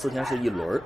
四天是一轮儿，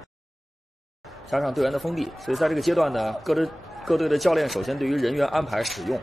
加上队员的封闭，所以在这个阶段呢，各队各队的教练首先对于人员安排使用，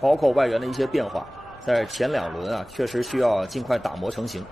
包括外援的一些变化，在前两轮啊，确实需要尽快打磨成型。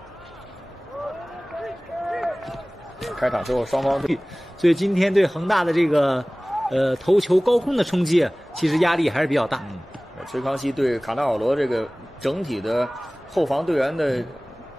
开场之后，双方对所以今天对恒大的这个呃头球高空的冲击，其实压力还是比较大。嗯，崔康熙对卡纳瓦罗这个整体的后防队员的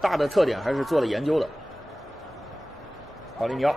大的特点还是做了研究的。保利尼奥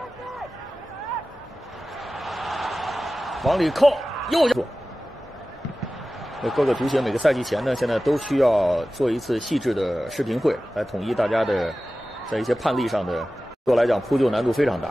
往里扣，右脚。那各个足协每个赛季前呢，现在都需要做一次细致的视频会，来统一大家的在一些判例上的。对来讲，扑救难度非常大。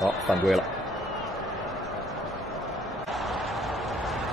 好，犯规了。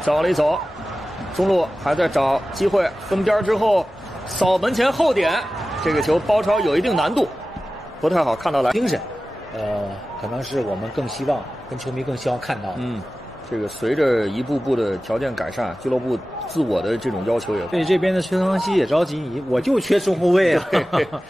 再往里走，中路还在找机会分边之后，扫门前后点，这个球包抄有一定难度，不太好看到来精神。呃，可能是我们更希望，跟球迷更希望看到。嗯。这个随着一步步的条件改善，俱乐部自我的这种要求也。对这边的崔康熙也着急，你我就缺中后卫啊。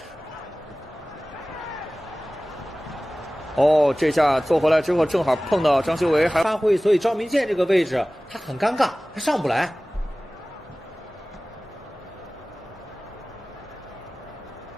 哦，这下做回来之后，正好碰到张修为还发挥，所以赵明剑这个位置他很尴尬，他上不来。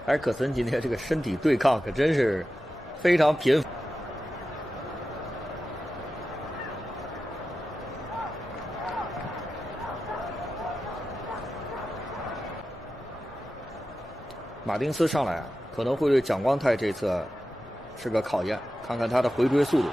埃克森今天这个身体对抗可真是非常频繁。马丁斯上来，可能会对蒋光太这次是个考验，看看他的回追速度。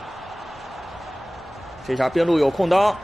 这下边路有空当，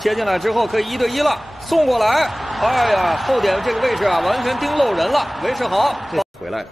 切进来之后可以一对一了，送过来。哎呀，后点这个位置啊，完全盯漏人了，维持好，回来了。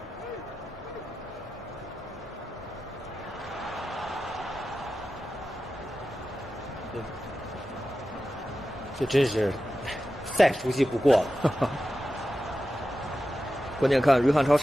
这真是再熟悉不过了。关键看于汉超，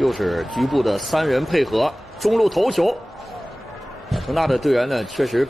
又是局部的三人配合，中路头球。恒大的队员呢，确实